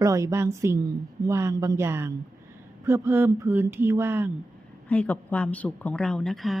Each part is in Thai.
ปล่อยบางสิ่งวางบางอย่าง เพื่อเพิ่มพื้นที่ว่างให้กับความสุขของเรานะคะ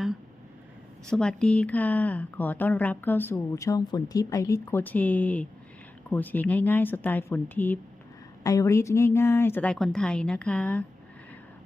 สวัสดีค่ะ ขอต้อนรับเข้าสู่ช่องฝนทิพย์ไอริสโคเช โคเชง่าย ๆ สไตล์ฝนทิพย์ไอริสง่าย ๆ สไตล์คนไทยนะคะ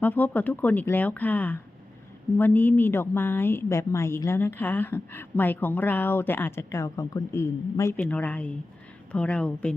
มาพบกับทุกคนอีกแล้วค่ะ วันนี้มีดอกไม้แบบใหม่อีกแล้วนะคะ ใหม่ของเราแต่อาจจะเก่าของคนอื่นไม่เป็นไร เพราะเราเป็น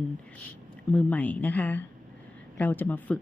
มือใหม่นะคะ เราจะมาฝึก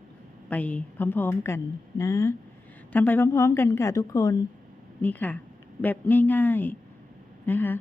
ไปพร้อมๆกันนะทำไปพร้อม ๆ กันค่ะทุกคนนี่ค่ะ แบบง่ายๆนะคะ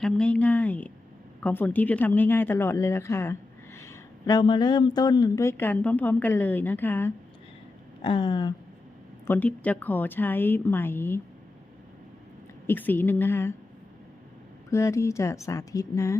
ทำง่ายๆ ของฝนทิพย์จะทำง่าย ๆ ตลอดเลยละค่ะ เรามาเริ่มต้นด้วยกันพร้อม ๆ กันเลยนะคะฝนทิพย์จะขอใช้ไหม อีกสีหนึ่งนะคะ เพื่อที่จะสาธิตนะ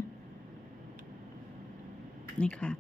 นี่ค่ะ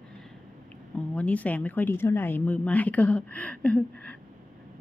อ๋อวันนี้แสงไม่ค่อยดีเท่าไหร่ มือไม้ก็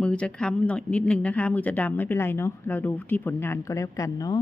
มือจะค้ำหน่อยนิดนึงนะคะ มือจะดำไม่เป็นไรเนาะเราดูที่ผลงานก็แล้วกันเนาะ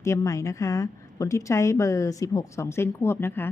เตรียมไหมนะคะผลทิพย์ใช้เบอร์สิบหกสองเส้นควบนะคะ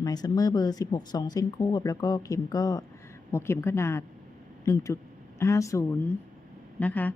ไหมซัมเมอร์เบอร์สิบหกสองเส้นควบ แล้วก็เข็มก็หัวเข็มขนาดหนึ่งจุดห้าศูนย์นะคะ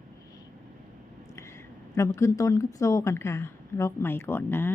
เรามาขึ้นต้นโซ่กันค่ะ ล็อกไหมก่อนนะ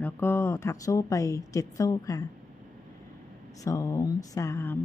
แล้วก็ถักโซ่ไปเจ็ดโซ่ค่ะสองสาม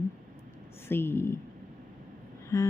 สี่ห้า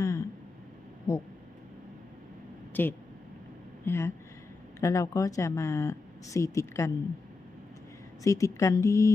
หกเจ็ดนะคะแล้วเราก็จะมาสี่ติดกันสี่ติดกันที่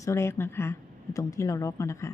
โซ่แรกนะคะ ตรงที่เราล็อกนะคะ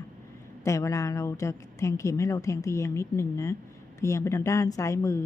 แต่เวลาเราจะแทงเข็มให้เราแทงทะแยงนิดนึงนะทะแยงไปทางด้านซ้ายมือ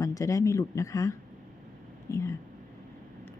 มันจะได้ไม่หลุดนะคะ นี่ค่ะ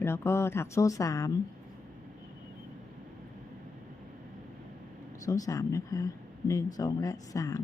แล้วก็ถักโซ่สามโซ่สามนะคะหนึ่งสองและสาม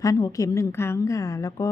พันหัวเข็มหนึ่งครั้งค่ะ แล้วก็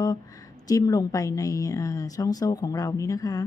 จิ้มลงไปในช่องโซ่ของเรานี้นะคะ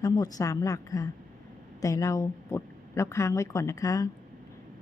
ทั้งหมดสามหลักค่ะ แต่เราปลดแล้วค้างไว้ก่อนนะคะ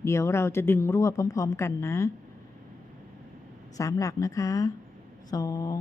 เดี๋ยวเราจะดึงรวบพร้อม ๆ กันนะสามหลักนะคะสอง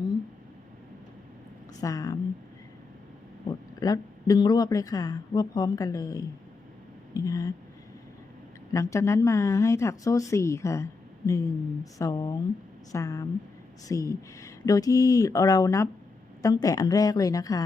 สามกดแล้ว ดึงรวบเลยค่ะ รวบพร้อมกันเลยนี่นะคะหลังจากนั้นมาให้ถักโซ่สี่ค่ะหนึ่งสองสามสี่โดยที่เรานับตั้งแต่อันแรกเลยนะคะ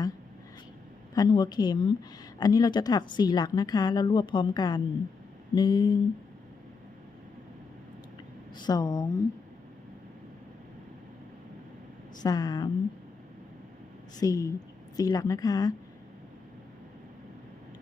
พันหัวเข็ม อันนี้เราจะถักสี่หลักนะคะ แล้วรวบพร้อมกันหนึ่งสองสามสี่สี่หลักนะคะ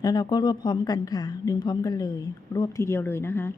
แล้วเราก็รวบพร้อมกันค่ะ ดึงพร้อมกันเลย รวบทีเดียวเลยนะคะ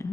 นะ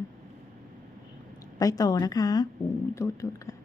ไปต่อนะคะโอ้โทษโทษค่ะ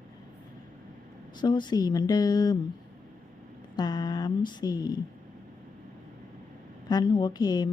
โซ่สี่เหมือนเดิม สามสี่ พันหัวเข็ม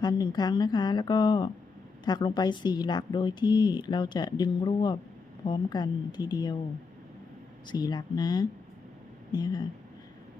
พันหนึ่งครั้งนะคะ แล้วก็ถักลงไปสี่หลักโดยที่เราจะดึงรวบพร้อมกันทีเดียว สี่หลักนะ เนี่ยค่ะ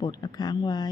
ปลดค้างไว้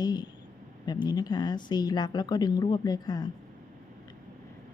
แบบนี้นะคะสี่หลักแล้วก็ดึงรวบเลยค่ะ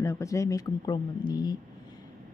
เราก็จะได้เม็ดกลมๆแบบนี้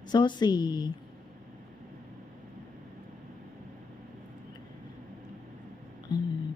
โซ่สี่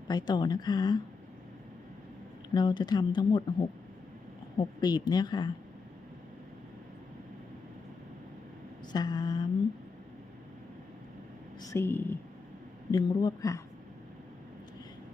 ไปต่อนะคะ เราจะทำทั้งหมดหกหกปีบเนี่ยค่ะสามสี่ดึงรวบค่ะ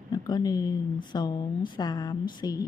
แล้วก็หนึ่งสองสามสี่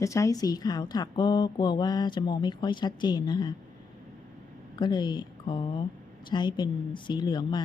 จะใช้สีขาวถักก็กลัวว่าจะมองไม่ค่อยชัดเจนนะคะ ก็เลยขอใช้เป็นสีเหลืองมา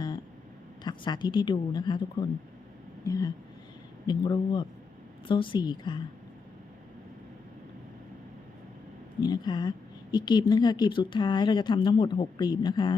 ถักสาธิตให้ดูนะคะทุกคนนะคะดึงรวบโซ่สี่ค่ะ นี่นะคะ อีกกลีบนึงค่ะกลีบสุดท้ายเราจะทำทั้งหมดหกกลีบนะคะ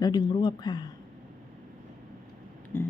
แล้วดึงรวบค่ะนะ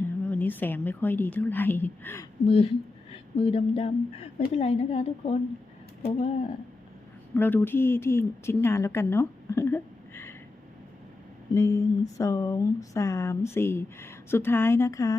นะวันนี้แสงไม่ค่อยดีเท่าไหร่ มือ มือดำๆไม่เป็นไรนะคะ ทุกคน เพราะว่าเราดูที่ที่ชิ้นงานแล้วกันเนาะหนึ่งสองสามสี่สุดท้ายนะคะ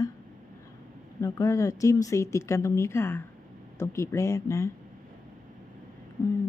แล้วก็จะจิ้มซีติดกันตรงนี้ค่ะ ตรงกลีบแรกนะ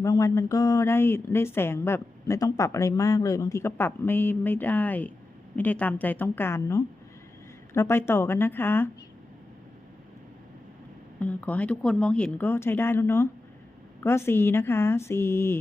บางวันมันก็ได้ได้แสงแบบไม่ต้องปรับอะไรมากเลย บางทีก็ปรับไม่ไม่ได้ ไม่ได้ตามใจต้องการเนาะเราไปต่อกันนะคะขอให้ทุกคนมองเห็นก็ใช้ได้แล้วเนาะก็ C นะคะ C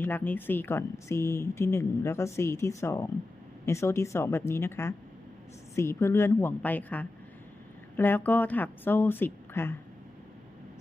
หลักนี้ C ก่อน C ที่หนึ่งแล้วก็ C ที่สองในโซ่ที่สองแบบนี้นะคะ สีเพื่อเลื่อนห่วงไปค่ะ แล้วก็ถักโซ่สิบค่ะ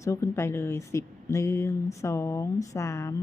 โซ่ขึ้นไปเลยสิบ หนึ่งสองสาม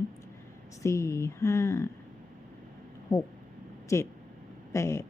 สี่ห้าหกเจ็ดแปด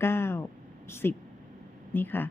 เก้าสิบนี่ค่ะ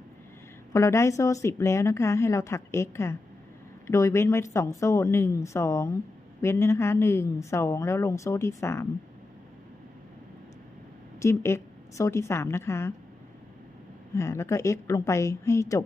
พอเราได้โซ่สิบแล้วนะคะ ให้เราถัก x ค่ะ โดยเว้นไว้สองโซ่หนึ่งสองเว้นเนี่ยนะคะหนึ่งสองแล้วลงโซ่ที่สามจิ้ม x โซ่ที่สามนะคะแล้วก็ x ลงไปให้จบ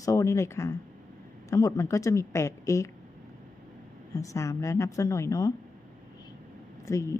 โซ่นี้เลยค่ะ ทั้งหมดมันก็จะมี 8x อ่า สามแล้วนับสักหน่อยเนาะสี่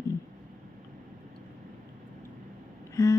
ห้า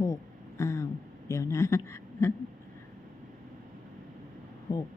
หกอ้าว เดี๋ยวนะหก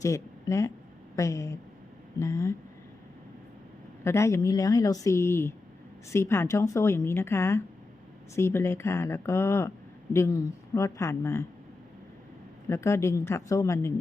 เจ็ดและแปดนะ เราได้อย่างนี้แล้วให้เราซีซีผ่านช่องโซ่อย่างนี้นะคะซีไปเลยค่ะ แล้วก็ดึงรอดผ่านมา แล้วก็ดึงถักโซ่มาหนึ่ง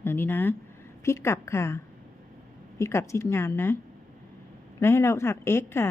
อย่างนี้นะพลิกกลับค่ะพลิกกลับทิศงานนะ แล้วให้เราถัก x ค่ะ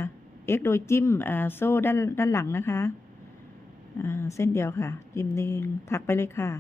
x โดยจิ้มโซ่ด้านด้านหลังนะคะเส้นเดียวค่ะ จิ้มหนึ่งถักไปเลยค่ะ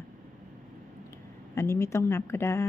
อันนี้ไม่ต้องนับก็ได้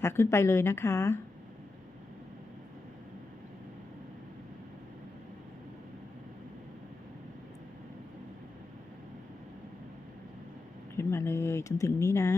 ถักขึ้นไปเลยนะคะ ขึ้นมาเลย จนถึงนี้นะ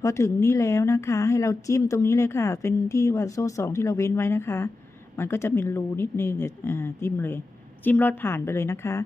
พอถึงนี่แล้วนะคะ ให้เราจิ้มตรงนี้เลยค่ะ เป็นที่วัดโซ่สองที่เราเว้นไว้นะคะ มันก็จะเป็นรูนิดนึงเดี๋ยวอ่าจิ้มเลย จิ้มลอดผ่านไปเลยนะคะ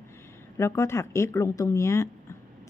แล้วก็ถัก x ลงตรงเนี้ย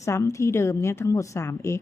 ซ้ำที่เดิมเนี้ยทั้งหมด 3x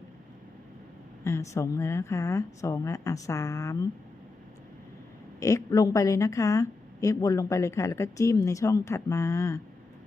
อ่าสองเลยนะคะสองแล้วอ่าสาม x ลงไปเลยนะคะ x วนลงไปเลยค่ะ แล้วก็จิ้มในช่องถัดมา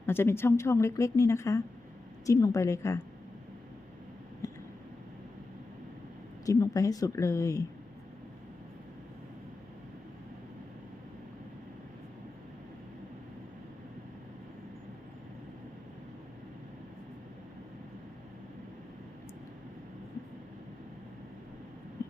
มันจะเป็นช่องช่องเล็ก ๆ นี่นะคะ จิ้มลงไปเลยค่ะ จิ้มลงไปให้สุดเลย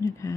นะคะ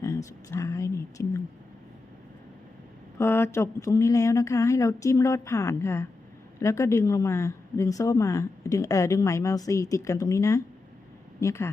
อ่าสุดท้ายนี่จิ้มลงพอจบตรงนี้แล้วนะคะ ให้เราจิ้มลอดผ่านค่ะ แล้วก็ดึงลงมา ดึงโซ่มา ดึงเอ่อดึงไหมมาซีติดกันตรงนี้นะ เนี่ยค่ะ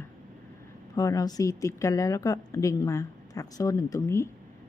พอเราซีติดกันแล้วแล้วก็ดึงมาถักโซ่หนึ่งตรงนี้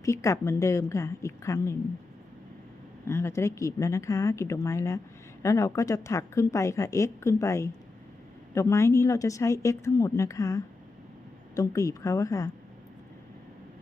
พลิกกลับเหมือนเดิมค่ะ อีกครั้งหนึ่งเราจะได้กลีบแล้วนะคะกลีบดอกไม้แล้ว แล้วเราก็จะถักขึ้นไปค่ะ x ขึ้นไป ดอกไม้นี้เราจะใช้ x ทั้งหมดนะคะ ตรงกลีบเขาอะค่ะ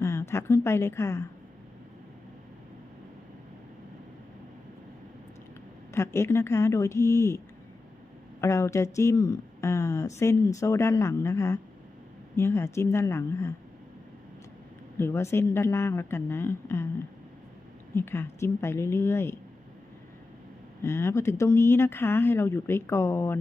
อ่า ถักขึ้นไปเลยค่ะ ถัก x นะคะ โดยที่เราจะจิ้มเส้นโซ่ด้านหลังนะคะ เนี่ยค่ะ จิ้มด้านหลังค่ะ หรือว่าเส้นด้านล่างแล้วกันนะ อ่า เนี่ยค่ะ จิ้มไปเรื่อยๆอ่าพอถึงตรงนี้นะคะ ให้เราหยุดไว้ก่อน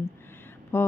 พอ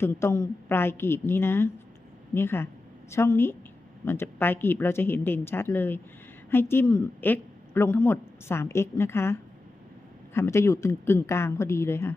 ถึงตรงปลายกลีบนี้นะ เนี่ยค่ะ ช่องนี้ มันจะปลายกลีบเราจะเห็นเด่นชัดเลย ให้จิ้ม x ลงทั้งหมด 3x นะคะ ค่ะ มันจะอยู่ตึงกึ่งกลางพอดีเลยค่ะ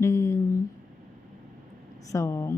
หนึ่ง สอง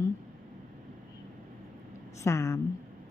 สาม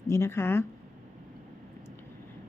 นี่นะคะ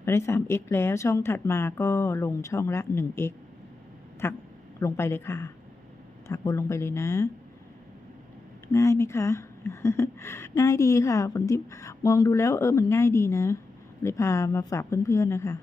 พอได้ 3x แล้วช่องถัดมาก็ลงช่องละ 1x ถักลงไปเลยค่ะ ถักบนลงไปเลยนะ ง่ายไหมคะ ง่ายดีค่ะผลที่มองดูแล้วเออมันง่ายดีนะ เลยพามาฝากเพื่อนๆนะคะ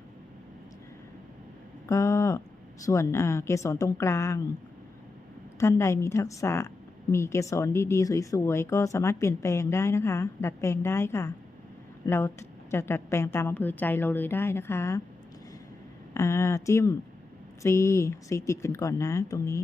ก็ ส่วนเกสรตรงกลาง ท่านใดมีทักษะมีเกสรดีๆ สวยๆ ก็สามารถเปลี่ยนแปลงได้นะคะ ดัดแปลงได้ค่ะ เราจะดัดแปลงตามอำเภอใจเราเลยได้นะคะจิ้ม C C ติดกันก่อนนะ ตรงนี้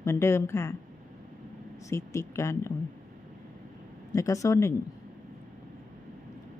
เหมือนเดิมค่ะ C ติดกันแล้วก็โซ่หนึ่ง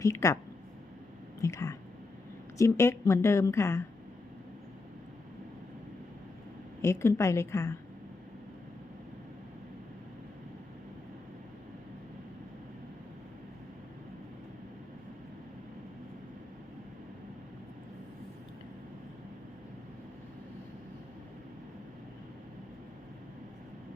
พลิกกลับนะคะจจิ้ม x เหมือนเดิมค่ะ x ขึ้นไปเลยค่ะ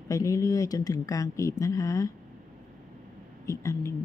x ไปเรื่อย ๆ จนถึงกลางกลีบนะคะ อีกอันหนึ่ง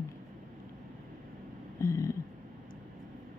อ่า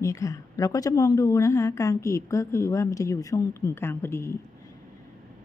นี่ยค่ะ เราก็จะมองดูนะคะ กลางกลีบก็คือว่ามันจะอยู่ช่วงกึ่งกลางพอดี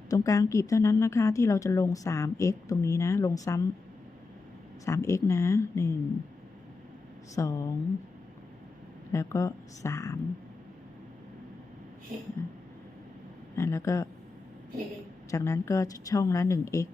ตรงกลางกลีบเท่านั้นนะคะ ที่เราจะลง 3x ตรงนี้นะ ลงซ้ำ 3x นะ 1 2 แล้วก็3อะแล้วก็ จากนั้นก็ช่องละ 1x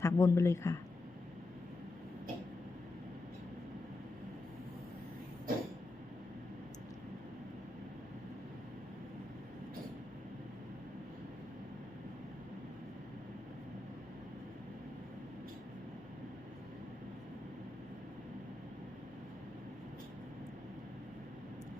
ถักวนไปเลยค่ะ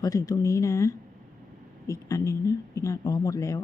พอถึงตรงนี้นะ อีกอันหนึ่งนะอีกงานอ๋อหมดแล้ว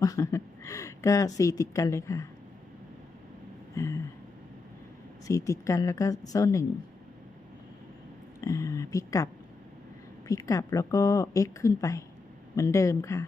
ก็สี่ติดกันเลยค่ะ อ่าสี่ติดกันแล้วก็โซ่หนึ่งอ่าพลิกกลับพลิกกลับแล้วก็ x ขึ้นไป เหมือนเดิมค่ะ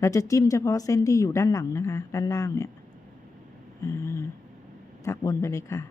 เราจะจิ้มเฉพาะเส้นที่อยู่ด้านหลังนะคะ ด้านล่างเนี่ยทักวนไปเลยค่ะ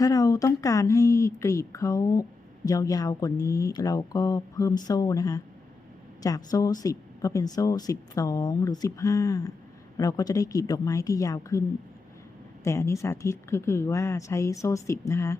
ถ้าเราต้องการให้กลีบเขายาวๆกว่านี้ เราก็เพิ่มโซ่นะคะ จากโซ่สิบก็เป็นโซ่สิบสองหรือสิบห้าเราก็จะได้กลีบดอกไม้ที่ยาวขึ้น แต่อันนี้สาธิตก็คือว่าใช้โซ่สิบนะคะ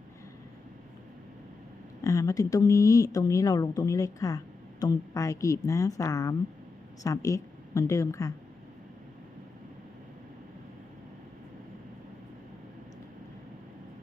อ่ามาถึงตรงนี้ตรงนี้เราลงตรงนี้เลยค่ะ ตรงปลายกลีบนะสามสาม x เหมือนเดิมค่ะ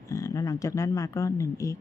อ่า แล้วหลังจากนั้นมาก็ 1x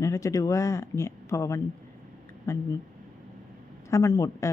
นะเราจะดูว่าเนี่ยพอมันมัน ถ้ามันหมดเ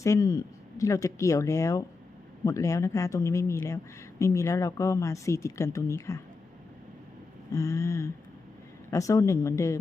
เส้นที่เราจะเกี่ยวแล้ว หมดแล้วนะคะ ตรงนี้ไม่มีแล้ว ไม่มีแล้วเราก็มาซีติดกันตรงนี้ค่ะอ่าแล้วโซ่หนึ่งเหมือนเดิม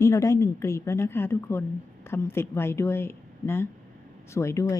นี่เราได้หนึ่งกลีบแล้วนะคะ ทุกคนทำเสร็จไวด้วยนะ สวยด้วย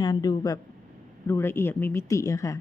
งานดูแบบดูละเอียดมีมิติอะค่ะ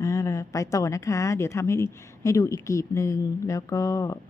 อ่าแล้วไปต่อนะคะ เดี๋ยวทำให้ให้ดูอีกกลีบหนึ่งแล้วก็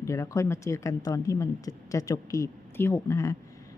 เดี๋ยวเราค่อยมาเจอกันตอนที่มันจะจะจบกลีบที่หกนะคะ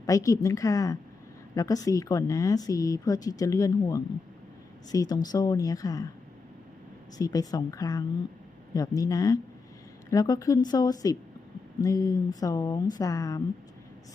ไปกลีบหนึ่งค่ะ แล้วก็ซีก่อนนะซีเพื่อที่จะเลื่อนห่วงซีตรงโซ่เนี้ยค่ะซีไปสองครั้ง แบบนี้นะ แล้วก็ขึ้นโซ่สิบหนึ่งสองสาม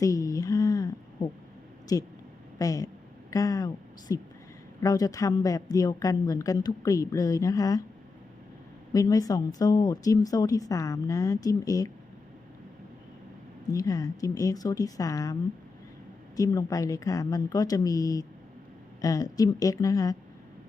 สี่ห้าหกเจ็ดแปดเก้าสิบเราจะทำแบบเดียวกันเหมือนกันทุกกลีบเลยนะคะ เว้นไว้สองโซ่ จิ้มโซ่ที่สามนะ จิ้ม x นี่ค่ะ จิ้ม x โซ่ที่สาม จิ้มลงไปเลยค่ะ มันก็จะมีจิ้ม x นะคะ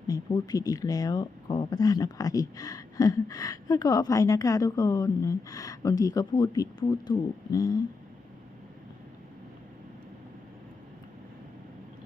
แหมพูดผิดอีกแล้ว ขอประทานอภัยขออภัยนะคะทุกคนบางทีก็พูดผิดพูดถูกนะ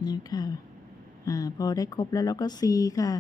นะคะอ่า พอได้ครบแล้วเราก็ C ค่ะ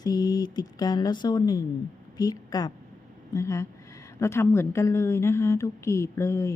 C ติดกันแล้วโซ่หนึ่งพลิกกลับนะคะ เราทำเหมือนกันเลยนะคะ ทุกกลีบเลย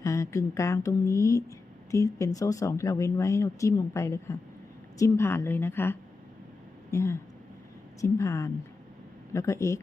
อ่า กึ่งกลางตรงนี้ที่เป็นโซ่สองที่เราเว้นไว้ให้เราจิ้มลงไปเลยค่ะ จิ้มผ่านเลยนะคะ เนี่ยค่ะจิ้มผ่าน แล้วก็ x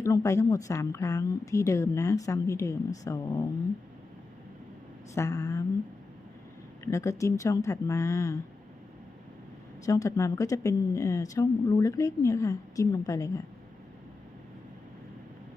x ลงไปทั้งหมดสามครั้งที่เดิมนะ ซ้ำที่เดิมสองสามแล้วก็จิ้มช่องถัดมา ช่องถัดมามันก็จะเป็นช่องรูเล็ก ๆ เนี่ยค่ะ จิ้มลงไปเลยค่ะ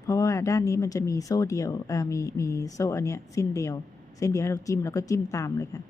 เพราะว่าด้านนี้มันจะมีโซ่เดียวมีมีโซ่อันเนี้ยสิ้นเดียว เส้นเดียวให้เราจิ้มแล้วก็จิ้มตามเลยค่ะ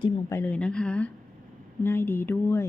จิ้มลงไปเลยนะคะ ง่ายดีด้วย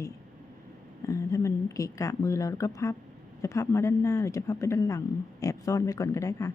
ถ้ามันเกะกะมือเราแล้วก็พับ จะพับมาด้านหน้าหรือจะพับไปด้านหลัง แอบซ่อนไว้ก่อนก็ได้ค่ะ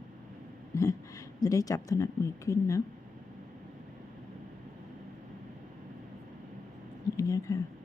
นะจะได้จับถนัดมือขึ้นนะอย่างเงี้ยค่ะ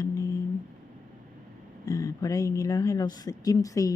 อันหนึ่งอ่า พอได้อย่างนี้แล้วให้เราจิ้มซี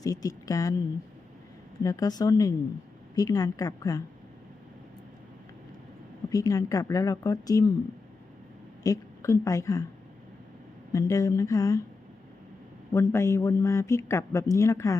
ซีติดกัน แล้วก็โซ่หนึ่งพลิกงานกลับค่ะพอพลิกงานกลับแล้วเราก็จิ้ม x ขึ้นไปค่ะ เหมือนเดิมนะคะ วนไปวนมาพลิกกลับแบบนี้ละค่ะ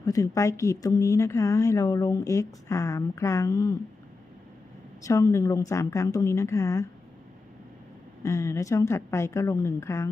พอถึงปลายกลีบตรงนี้นะคะ ให้เราลง x สามครั้ง ช่องหนึ่งลงสามครั้งตรงนี้นะคะ อ่า แล้วช่องถัดไปก็ลงหนึ่งครั้ง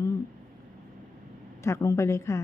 ถักลงไปเลยค่ะ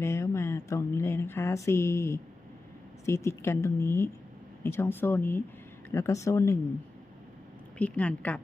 แล้วมาตรงนี้เลยนะคะ C C ติดกันตรงนี้ ในช่องโซ่นี้ แล้วก็โซ่หนึ่งพลิกงานกลับ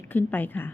X ขึ้นไปค่ะ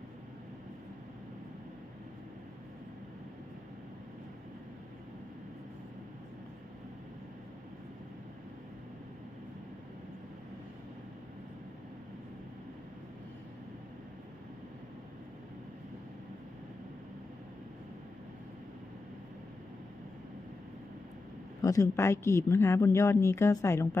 พ อถึงปลายกลีบนะคะ บนยอดนี้ก็ใส่ลงไป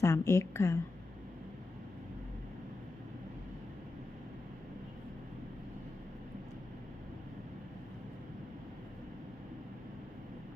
3x ค่ะ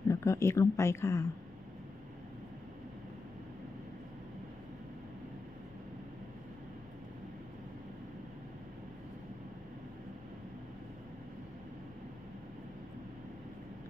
แล้วก็ x ลงไปค่ะ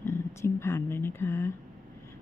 อ่าจิ้มผ่านเลยนะคะ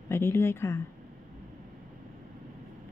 ไปเรื่อยๆค่ะ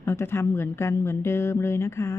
เราจะทำเหมือนกันเหมือนเดิมเลยนะคะ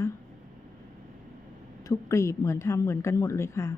ทุกกลีบเหมือนทำเหมือนกันหมดเลยค่ะ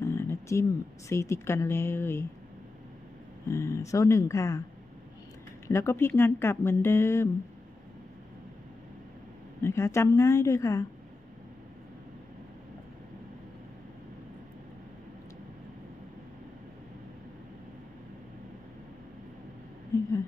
อ่าแล้วจิ้มซีติดกันเลยอ่าโซ่หนึ่งค่ะ แล้วก็พลิกงานกลับเหมือนเดิมนะคะจำง่ายด้วยค่ะ นี่ค่ะ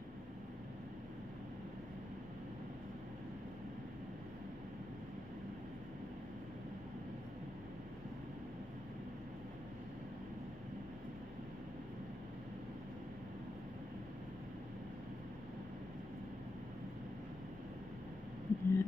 นะฮะ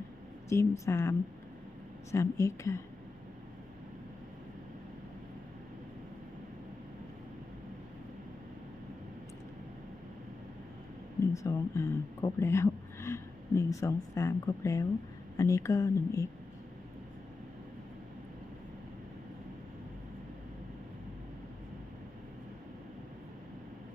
จิ้มสามสาม x ค่ะ หนึ่งสองอ่า ครบแล้ว หนึ่งสองสามครบแล้ว อันนี้ก็หนึ่ง x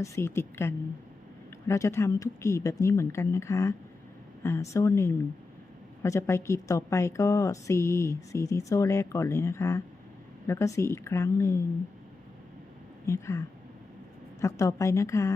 ก็สีติดกัน เราจะทำทุกกีบแบบนี้เหมือนกันนะคะอ่าโซ่หนึ่งเราจะไปกีบต่อไปก็สีสีที่โซ่แรกก่อนเลยนะคะ แล้วก็สีอีกครั้งหนึ่งเนี่ยค่ะถักต่อไปนะคะ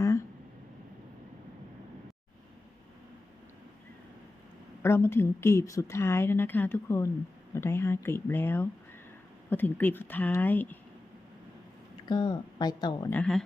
เรามาถึงกลีบสุดท้ายแล้วนะคะ ทุกคนเราได้ห้ากลีบแล้ว พอถึงกลีบสุดท้าย ก็ไปต่อนะคะ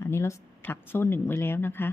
อันนี้เราถักโซ่หนึ่งไว้แล้วนะคะ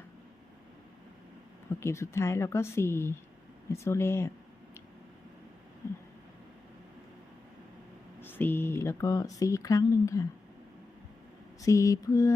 พอเก็บสุดท้ายเราก็สี่ในโซ่แรกสี่แล้วก็สี่ครั้งหนึ่งค่ะสี่เพื่อ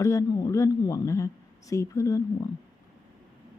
เลื่อนห่วงเลื่อนห่วงนะคะสี่เพื่อเลื่อนห่วง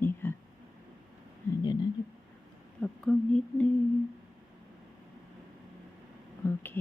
นี่ค่ะ เดี๋ยวนะปรับกล้องนิดนึง โอเค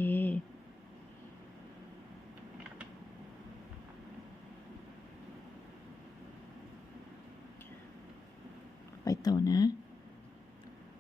ต่อนะ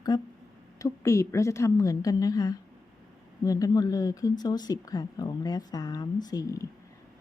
ก็ทุกกลีบเราจะทำเหมือนกันนะคะ เหมือนกันหมดเลยขึ้นโซ่สิบค่ะสองและสามสี่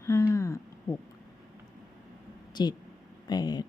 ห้าหกเจ็ดแปด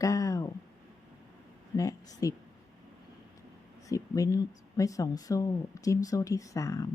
เก้าและสิบสิบเว้นไว้สองโซ่ จิ้มโซ่ที่สาม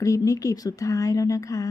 กลีบนี้กลีบสุดท้ายแล้วนะคะ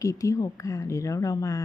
กลีบที่หกค่ะเดี๋ยวเราเรามา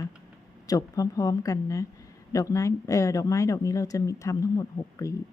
จบพร้อม ๆ กันนะ ดอกไม้เอ่อดอกไม้ดอกนี้เราจะมีทำทั้งหมดหกกลีบ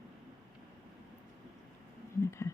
นะคะ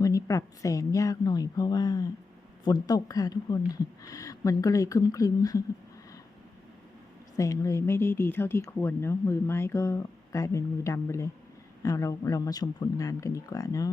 วันนี้ปรับแสงยากหน่อย เพราะว่าฝนตกค่ะทุกคน มันก็เลยคลึ้มๆ แสงเลยไม่ได้ดีเท่าที่ควรเนาะ มือไม้ก็กลายเป็นมือดำไปเลย เอาเราเรามาชมผลงานกันดีกว่าเนาะ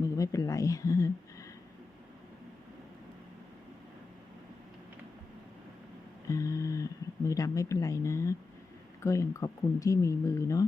มือไม่เป็นไร อ่า มือดำไม่เป็นไรนะ ก็ยังขอบคุณที่มีมือเนาะ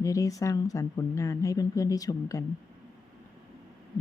ได้ได้สร้างสรรค์ผลงานให้เพื่อนๆได้ชมกัน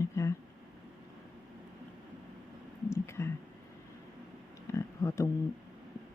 นะคะนี่ค่ะอะพอตรง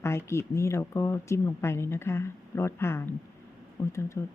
ปลายกรีบนี้เราก็จิ้มลงไปเลยนะคะ รอดผ่าน โอ้ยโทษ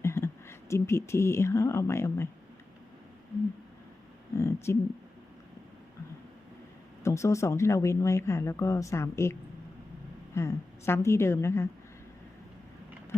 จิ้มผิดที่เอาใหม่เอาใหม่อ่าจิ้ม ตรงโซ่สองที่เราเว้นไว้ค่ะ แล้วก็สาม x ค่ะซ้ ซ้ำที่เดิมนะคะท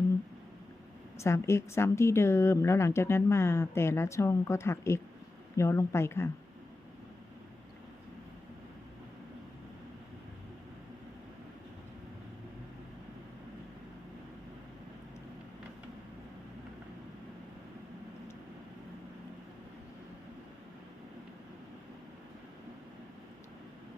ำสาม x ซ้ำที่เดิม แล้วหลังจากนั้นมาแต่ละช่องก็ถัก x ย้อนลงไปค่ะ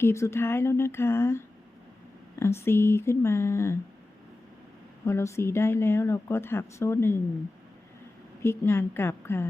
กลีบสุดท้ายแล้วนะคะ เอาซีขึ้นมา พอเราซีได้แล้วเราก็ถักโซ่หนึ่งพลิกงานกลับค่ะ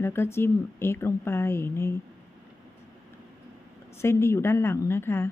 แล้วก็จิ้ม x ลงไปใน เส้นที่อยู่ด้านหลังนะคะ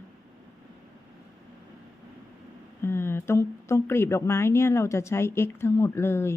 ตรงตรงกลีบดอกไม้เนี่ยเราจะใช้ x ทั้งหมดเลย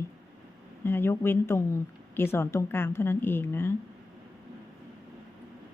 นะคะยกเว้นตรงเกสรตรงกลางเท่านั้นเองนะ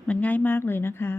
มันง่ายมากเลยนะคะ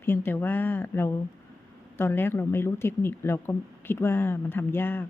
เพียงแต่ว่าเรา ตอนแรกเราไม่รู้เทคนิคเราก็คิดว่ามันทำยาก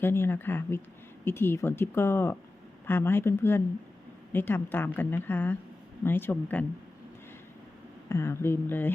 ก็นี่แหละค่ะววิธีฝนทิพย์ก็พามาให้เพื่อนๆ ได้ทำตามกันนะคะ มาให้ชมกัน อ่าลืมเลย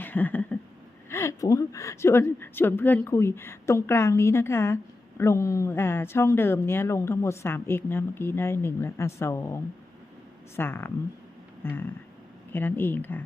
ผมชวนชวนเพื่อนคุยตรงกลางนี้นะคะ ลงอ่าช่องเดิมเนี้ย ลงทั้งหมดสามเอกนะ เมื่อกี้ได้หนึ่งแล้วอะสองสามอ่าแค่นั้นเองค่ะ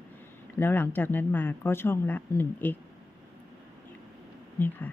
แล้วหลังจากนั้นมาก็ช่องละหนึ่ง x นี่ค่ะ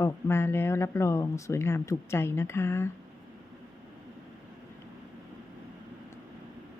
ออกมาแล้วรับรองสวยงามถูกใจนะคะ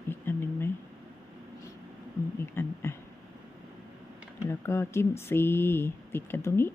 อีกอันหนึ่งไหม อืมอีกอันอะแล้วก็จิ้ม C ติดกันตรงนี้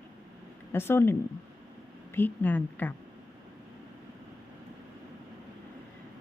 แล้วโซ่หนึ่งพลิกงานกลับ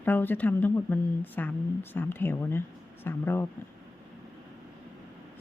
เราจะทำทั้งหมดมันสามสามแถวนะสามรอบ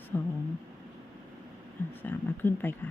สองสามมาขึ้นไปค่ะ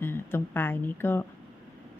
อ่า ตรงปลายนี้ก็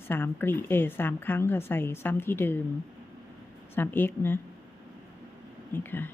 สามกรีเอสามครั้งค่ะใส่ซ้ำที่เดิมสามเอ็กนะ นี่ค่ะ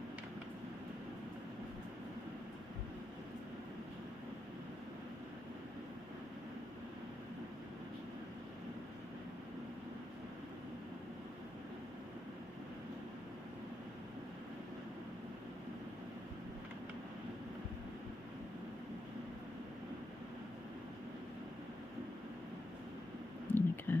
อ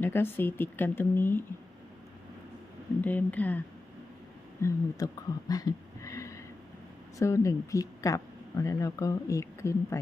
แล้วก็สีติดกันตรงนี้ เหมือนเดิมค่ะมือตกขอบโซ่หนึ่งพลิกกลับ แล้วเราก็เอกขึ้นไป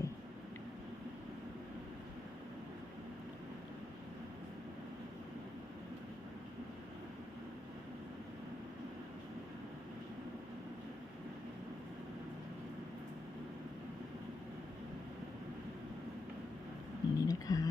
อย่างนี้นะคะ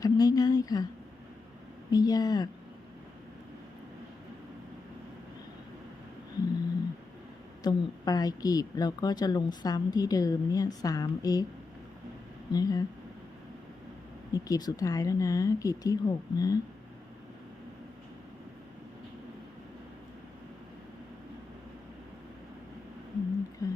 ทำง่าย ๆ ค่ะ ไม่ยากอ่าตรงปลาย กีบเราก็จะลงซ้ำที่เดิมเนี่ย 3x นะคะนี่กีบสุดท้ายแล้วนะ กีบที่6นะ อืมค่ะ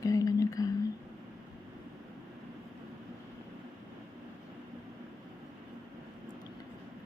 ใกล้แล้วนะคะ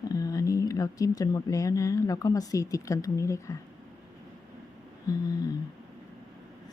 อ่าอันนี้เรา จิ้มจนหมดแล้วนะ เราก็มาสีติดกันตรงนี้เลยค่ะ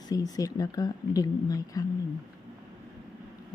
สีเสร็จแล้วก็ดึงมาอีกครั้งหนึ่ง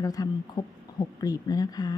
เราทำครบหกกลีบแล้วนะคะ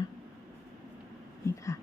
นี่ค่ะ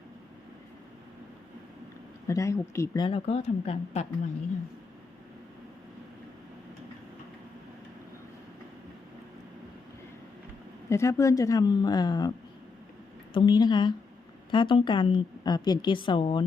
เราได้หกกลีบแล้วเราก็ทำการตัดไหมค่ะแต่ถ้าเพื่อนจะทำตรงนี้นะคะ ถ้าต้องการเปลี่ยนเกสร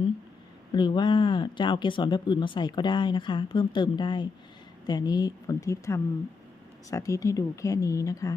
หรือว่าจะเอาเกสรแบบอื่นมาใส่ก็ได้นะคะ เพิ่มเติมได้ แต่นี้ผลทิพย์ทำสาธิตให้ดูแค่นี้นะคะ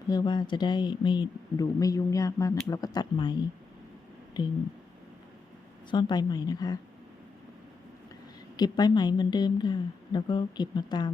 เพื่อว่าจะได้ไม่ดูไม่ยุ่งยากมากนะเราก็ตัดไหม ดึง ซ่อนปลายไหมนะคะ เก็บปลายไหมเหมือนเดิมค่ะ แล้วก็เก็บมาตาม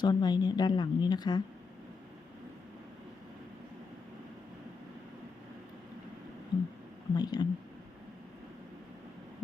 ซ่อนไว้เนี่ยด้านหลังนี้นะคะอืมเอามาอีกอัน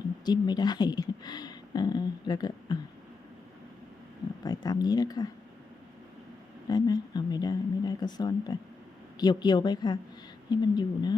มันจิ้มไม่ได้แล้วก็ไปตามนี้นะคะได้ไหมเอาไม่ได้ ไม่ได้ก็ซ่อนไป เกี่ยวเกี่ยวๆไปค่ะ ให้มันอยู่นะ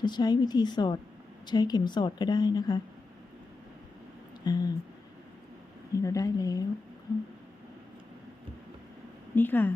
จะใช้วิธีสอด ใช้เข็มสอดก็ได้นะคะ อ่า นี่เราได้แล้ว นี่ค่ะ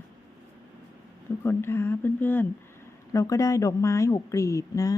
ทุกคนคะเพื่อนๆ เราก็ได้ดอกไม้หกกลีบนะ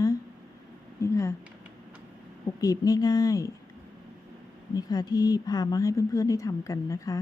นี่ค่ะหกกีบง่ายๆนี่ค่ะที่พามาให้เพื่อนๆได้ทำกันนะคะ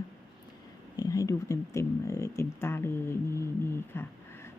เดี๋ยวให้ดูเต็มๆเลยเต็มตาเลยนี่นี่ค่ะ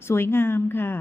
สวยงามค่ะ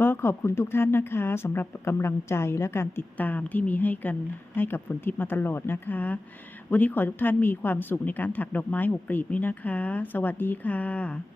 ก็ขอบคุณทุกท่านนะคะสำหรับกำลังใจและการติดตามที่มีให้กันให้กับผลทิพย์มาตลอดนะคะ วันนี้ขอทุกท่านมีความสุขในการถักดอกไม้หกกลีบนี้นะคะ สวัสดีค่ะ